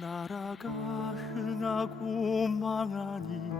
우리가 흥하고 망하니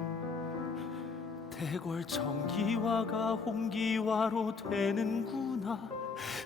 대궐 정기화가 홍기화로 되는구나.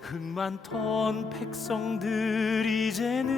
흙 많던 백성들 이제는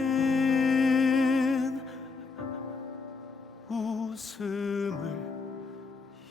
웃음을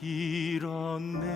잃었네.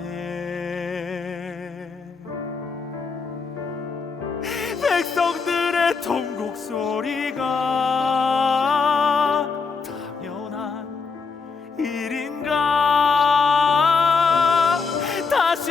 백성들의 통곡 소리가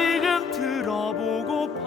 다시금 들어보고파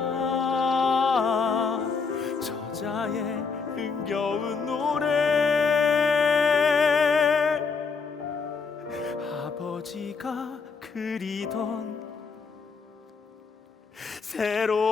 저자의 흥겨운 노래. 아버지가 그리던 새로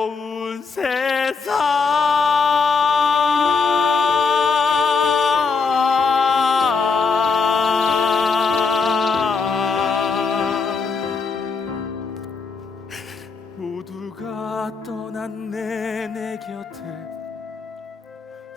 모두가 떠났네 내 곁에.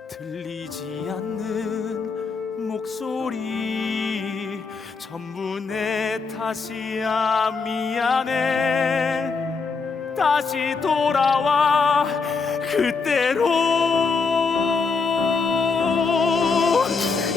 들리지 않는 목소리. 전부 내 탓이야 미안해. 다시 돌아와 그때로.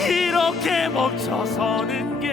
이렇게 멈춰서는 게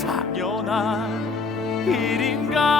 당연한 일인가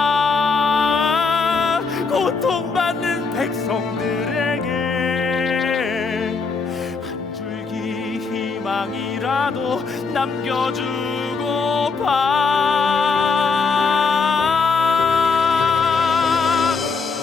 이라도 남겨주고 봐.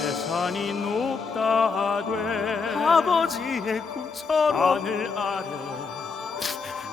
해산이 높다 돼 아버지의 꿈처럼 하늘 아래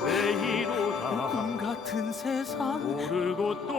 내이로다. 꿈 같은 세상 오르고 또